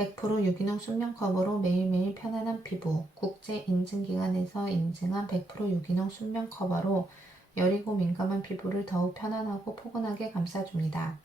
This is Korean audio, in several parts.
100% 유기농 순면 컵으로 매일매일 편안한 피부, 국제 인증기관에서 인증한 100% 유기농 순면 커버로 여리고 민감한 피부를 더욱 편안하고 포근하게 감싸줍니다.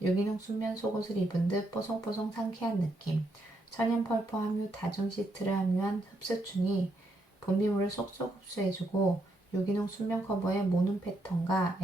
유기농 순면 속옷을 입은 듯 뽀송뽀송 상쾌한 느낌. 천연 펄퍼 함유 다중 시트를 함유한 흡수충이 분비물을 쏙쏙 흡수해주고 유기농 순면 커버의 모눈 패턴과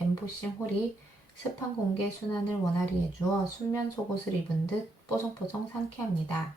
엠보싱 홀이 습한 공기의 순환을 원활히 해주어 순면 속옷을 입은 듯 뽀송뽀송 상쾌합니다.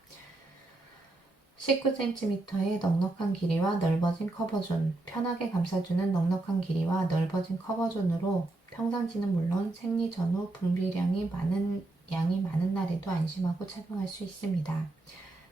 19cm의 넉넉한 길이와 넓어진 커버존, 편하게 감싸주는 넉넉한 길이와 넓어진 커버존으로 평상시는 물론 생리 전후 분비량이 많은 양이 많은 날에도 안심하고 착용할 수 있습니다.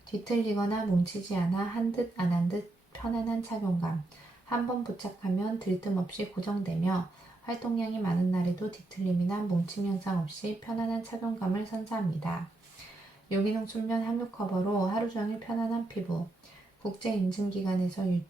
뒤틀리거나 뭉치지 않아 한 듯 안 한 듯 편안한 착용감. 한 번 부착하면 들뜸 없이 고정되며 활동량이 많은 날에도 뒤틀림이나 뭉침 현상 없이 편안한 착용감을 선사합니다. 유기농 순면 함유 커버로 하루 종일 편안한 피부. 국제 인증기관에서 유-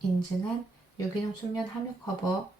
인증한 유기농 순면 함유 커버.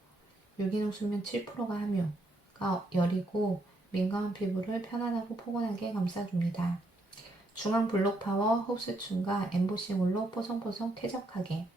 유기농 순면 7%가 함유가 여리고 민감한 피부를 편안하고 포근하게 감싸줍니다. 중앙 블록 파워 흡수충과 엠보싱홀로 뽀송뽀송 쾌적하게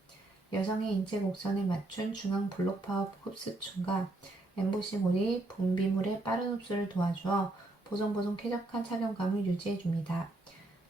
여성의 인체 곡선에 맞춘 중앙 블록 파워 흡수충과 엠보싱홀이 분비물의 빠른 흡수를 도와주어 보송보송 쾌적한 착용감을 유지해줍니다.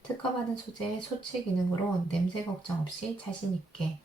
특허받은 소재의 소치 기능으로 냄새 걱정 없이 자신있게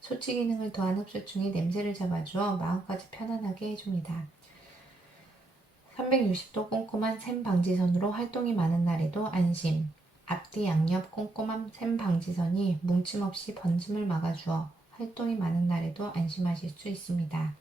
소치 기능을 더한 흡수충이 냄새를 잡아주어 마음까지 편안하게 해줍니다. 360도 꼼꼼한 샘 방지선으로 활동이 많은 날에도 안심. 앞뒤 양옆 꼼꼼한 샘 방지선이 뭉침 없이 번짐을 막아주어 활동이 많은 날에도 안심하실 수 있습니다.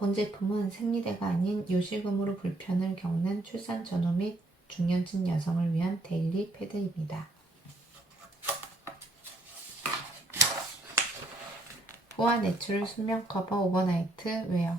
본 제품은 생리대가 아닌 요실금으로 불편을 겪는 출산 전후 및 중년층 여성을 위한 데일리 패드입니다. 후와 내추럴 순면 커버 오버나이트 웨어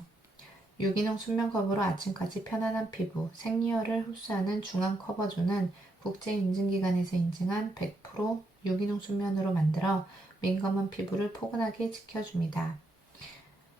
유기농 순면 커버로 아침까지 편안한 피부, 생리혈을 흡수하는 중앙 커버존은 국제 인증기관에서 인증한 100% 유기농 순면으로 만들어 민감한 피부를 포근하게 지켜줍니다.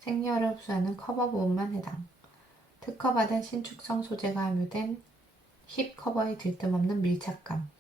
생리혈을 흡수하는 커버 부분만 해당. 특허받은 신축성 소재가 함유된 힙 커버의 들뜸없는 밀착감,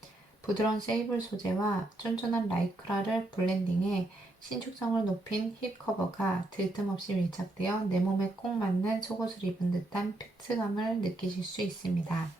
부드러운 세이블 소재와 쫀쫀한 라이크라를 블렌딩해 신축성을 높인 힙 커버가 들뜸없이 밀착되어 내 몸에 꼭 맞는 속옷을 입은 듯한 피트감을 느끼실 수 있습니다.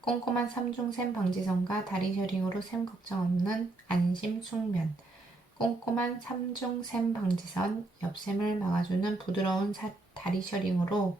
꼼꼼한 3중 샘 방지선과 다리 셔링으로 샘 걱정 없는 안심 숙면. 꼼꼼한 3중 샘 방지선, 옆샘을 막아주는 부드러운 사- 다리 셔링으로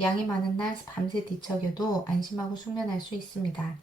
양이 많은 날 밤새 뒤척여도 안심하고 숙면할 수 있습니다.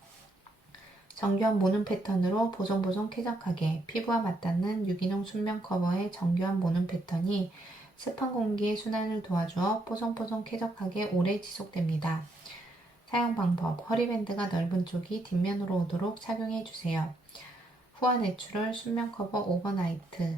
정교한 모눈 패턴으로 보송보송 쾌적하게 피부와 맞닿는 유기농 순면 커버의 정교한 모눈 패턴이 습한 공기의 순환을 도와주어 뽀송뽀송 쾌적하게 오래 지속됩니다. 사용 방법 허리밴드가 넓은 쪽이 뒷면으로 오도록 착용해 주세요. 후아 내추럴 순면 커버 오버나이트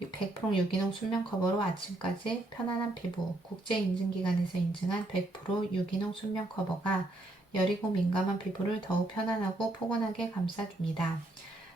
100% 유기농 순면 커버로 아침까지 편안한 피부 국제 인증기관에서 인증한 100% 유기농 순면 커버가 여리고 민감한 피부를 더욱 편안하고 포근하게 감싸줍니다.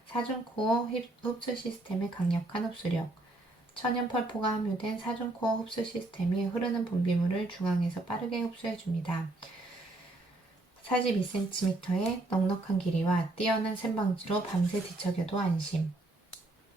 사중코어 흡- 흡수 시스템의 강력한 흡수력 천연 펄포가 함유된 사중코어 흡수 시스템이 흐르는 분비물을 중앙에서 빠르게 흡수해줍니다. 42cm의 넉넉한 길이와 뛰어난 샘방지로 밤새 뒤척여도 안심.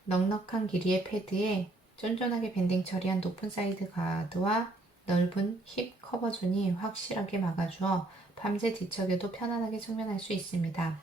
넉넉한 길이의 패드에 쫀쫀하게 밴딩 처리한 높은 사이드 가드와 넓은 힙 커버존이 확실하게 막아주어 밤새 뒤척여도 편안하게 숙면할 수 있습니다.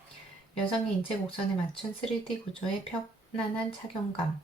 여성의 인체 곡선에 맞춘 3D 구조의 편안한 착용감.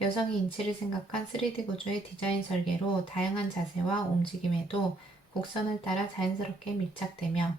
여성의 인체를 생각한 3D 구조의 디자인 설계로 다양한 자세와 움직임에도 곡선을 따라 자연스럽게 밀착되며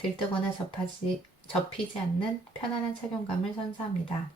들뜨거나 접하지, 접히지 않는 편안한 착용감을 선사합니다.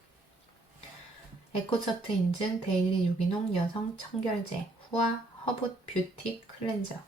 에코서트 인증 데일리 유기농 여성 청결제 후아 허브 뷰티 클렌저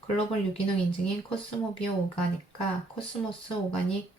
글로벌 유기농 인증인 코스모비오 오가닉과 코스모스 오가닉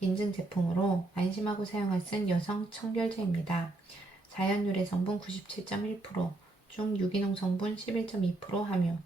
인증 제품으로 안심하고 사용할 수 있는 여성 청결제입니다. 자연 유래 성분 97.1%, 중 유기농 성분 11.2% 함유,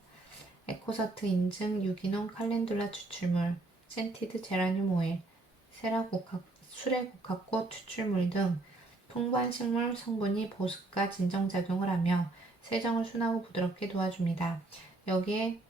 에코서트 인증 유기농 칼렌둘라 추출물, 센티드 제라늄 오일, 세라국화, 수레국화꽃 추출물 등 풍부한 식물 성분이 보습과 진정작용을 하며 세정을 순하고 부드럽게 도와줍니다. 여기에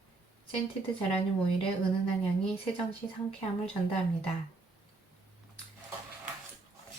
센티드 제라늄 오일의 은은한 향이 세정 시 상쾌함을 전달합니다.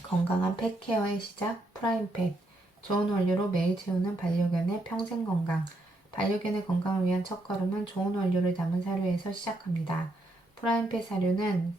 건강한 펫 케어의 시작 프라임펫 좋은 원료로 매일 채우는 반려견의 평생 건강 반려견의 건강을 위한 첫걸음은 좋은 원료를 담은 사료에서 시작합니다. 프라임펫 사료는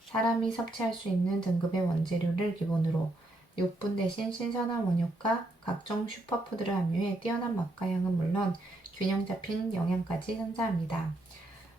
사람이 섭취할 수 있는 등급의 원재료를 기본으로 육분 대신 신선한 원육과 각종 슈퍼푸드를 함유해 뛰어난 맛과 향은 물론 균형 잡힌 영양까지 선사합니다.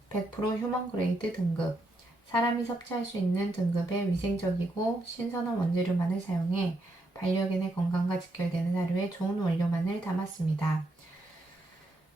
100% 휴먼 그레이드 등급 사람이 섭취할 수 있는 등급의 위생적이고 신선한 원재료만을 사용해 반려견의 건강과 직결되는 사료에 좋은 원료만을 담았습니다.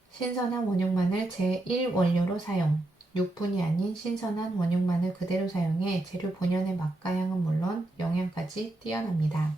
신선한 원육만을 제1원료로 사용 육분이 아닌 신선한 원육만을 그대로 사용해 재료 본연의 맛과 향은 물론 영양까지 뛰어납니다.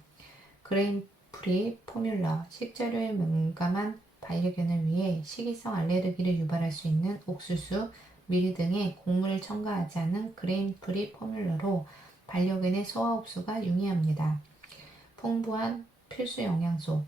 그레인 프리 포뮬러 식재료에 민감한 반려견을 위해 식이성 알레르기를 유발할 수 있는 옥수수, 미리 등의 곡물을 첨가하지 않은 그레인 프리 포뮬러로 반려견의 소화 흡수가 용이합니다. 풍부한 필수 영양소,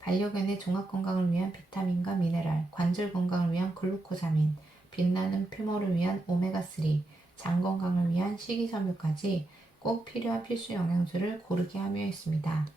반려견의 종합 건강을 위한 비타민과 미네랄, 관절 건강을 위한 글루코사민, 빛나는 피모를 위한 오메가3, 장 건강을 위한 식이섬유까지 꼭 필요한 필수 영양소를 고르게 함유했습니다.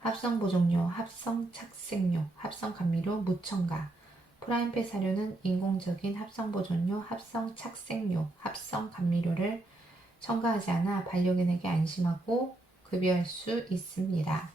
합성 보존료, 합성 착색료, 합성 감미료, 무첨가. 프라임펫 사료는 인공적인 합성 보존료, 합성 착색료, 합성 감미료를 첨가하지 않아 반려견에게 안심하고 급여할 수 있습니다.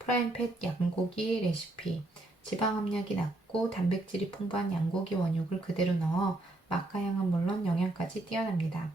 프라임펫 양고기 레시피 지방 함량이 낮고 단백질이 풍부한 양고기 원육을 그대로 넣어 맛과 향은 물론 영양까지 뛰어납니다.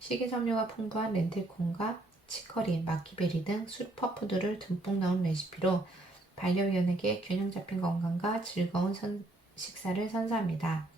식이섬유가 풍부한 렌틸콩과 치커리, 마키베리 등 슈퍼푸드를 듬뿍 넣은 레시피로 반려견에게 균형 잡힌 건강과 즐거운 선- 식사를 선사합니다.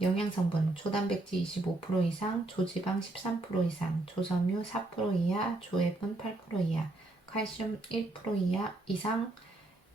영양성분 조단백질 25% 이상, 조지방 13% 이상, 조섬유 4% 이하, 조해분 8% 이하, 칼슘 1% 이하 이상,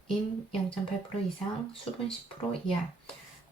인 0.8% 이상, 수분 10% 이하.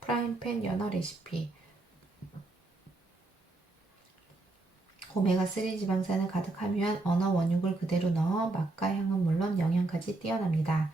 프라임팬 연어 레시피. 오메가3 지방산을 가득 함유한 언어 원육을 그대로 넣어 맛과 향은 물론 영양까지 뛰어납니다.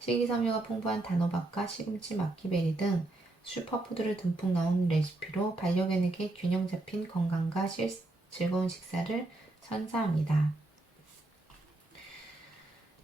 식이섬유가 풍부한 단호박과 시금치, 마키베리 등 슈퍼푸드를 듬뿍 넣은 레시피로 반려견에게 균형 잡힌 건강과 실- 즐거운 식사를 선사합니다.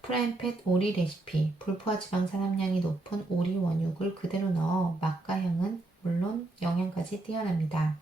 프라임펫 오리 레시피 불포화 지방 산 함량이 높은 오리 원육을 그대로 넣어 맛과 향은 물론 영양까지 뛰어납니다.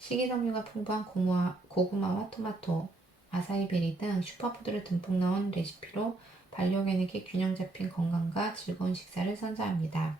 식이섬유가 풍부한 고구마, 고구마와 토마토, 아사이베리 등 슈퍼푸드를 듬뿍 넣은 레시피로 반려견에게 균형 잡힌 건강과 즐거운 식사를 선사합니다.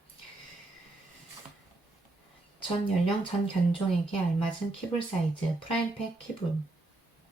전 연령 전 견종에게 알맞은 키블 사이즈 프라임팩 키블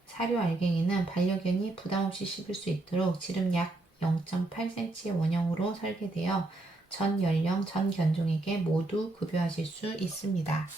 사료 알갱이는 반려견이 부담없이 씹을 수 있도록 지름 약 0.8cm의 원형으로 설계되어 전 연령 전 견종에게 모두 급여하실 수 있습니다.